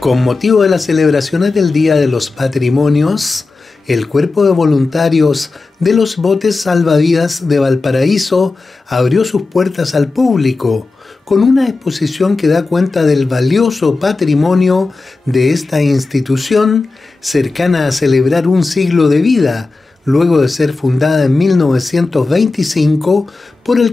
Con motivo de las celebraciones del Día de los Patrimonios, el Cuerpo de Voluntarios de los Botes Salvavidas de Valparaíso abrió sus puertas al público con una exposición que da cuenta del valioso patrimonio de esta institución cercana a celebrar un siglo de vida, luego de ser fundada en 1925 por el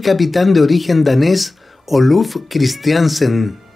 capitán de origen danés Oluf Christiansen.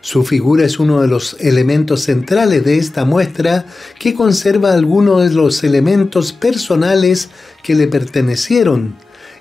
Su figura es uno de los elementos centrales de esta muestra que conserva algunos de los elementos personales que le pertenecieron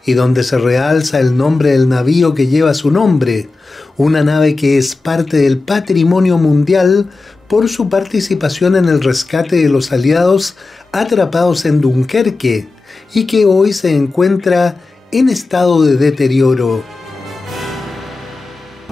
y donde se realza el nombre del navío que lleva su nombre, una nave que es parte del patrimonio mundial por su participación en el rescate de los aliados atrapados en Dunkerque y que hoy se encuentra en estado de deterioro.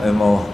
Hemos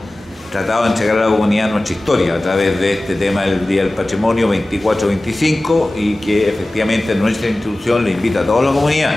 tratado de entregar a la comunidad nuestra historia a través de este tema del Día del Patrimonio 24-25 y que efectivamente nuestra institución le invita a toda la comunidad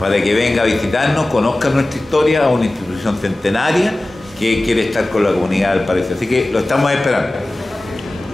para que venga a visitarnos, conozca nuestra historia, a una institución centenaria que quiere estar con la comunidad del país. Así que lo estamos esperando.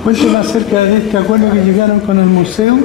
Cuénteme acerca de este acuerdo que llegaron con el museo.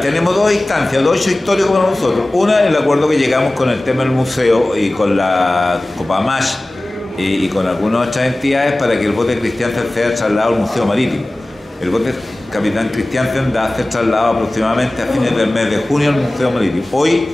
Tenemos dos instancias, dos hechos históricos con nosotros. Una, el acuerdo que llegamos con el tema del museo y con la Copamash y, con algunas otras entidades para que el bote Christiansen sea trasladado al Museo Marítimo. El bote Capitán Christiansen va a ser trasladado aproximadamente a fines del mes de junio al Museo Marítimo. Hoy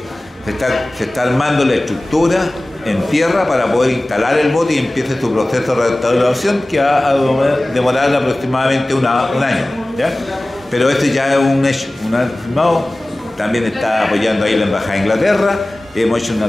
se está, se está armando la estructura en tierra para poder instalar el bote y empiece su proceso de restauración que va a demorar aproximadamente un año. Pero este ya es un hecho, un firmado. También está apoyando ahí la Embajada de Inglaterra. Hemos hecho una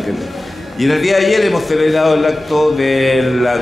y en el día de ayer hemos celebrado el acto de la,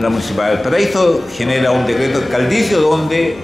la Municipalidad del Paraíso, genera un decreto alcaldicio donde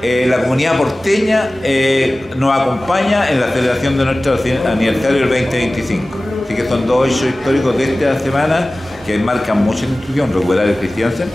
eh, la comunidad porteña eh, nos acompaña en la celebración de nuestro aniversario del 2025. Así que son dos hechos históricos de esta semana que marcan mucha institución, recuperar el cristiansen,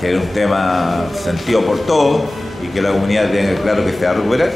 que es un tema sentido por todos y que la comunidad tenga claro que se va a recuperar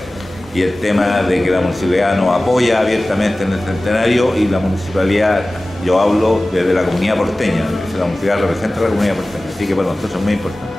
y el tema de que la municipalidad nos apoya abiertamente en el centenario y la municipalidad, yo hablo desde la comunidad porteña, la municipalidad representa a la comunidad porteña, así que para nosotros es muy importante.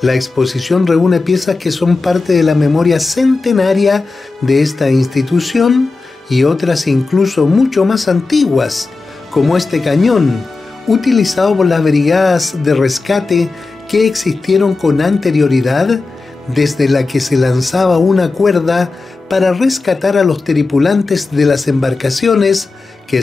La exposición reúne piezas que son parte de la memoria centenaria de esta institución y otras incluso mucho más antiguas, como este cañón, utilizado por las brigadas de rescate que existieron con anterioridad desde la que se lanzaba una cuerda para rescatar a los tripulantes de las embarcaciones que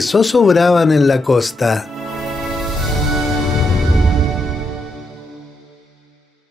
zozobraban en la costa.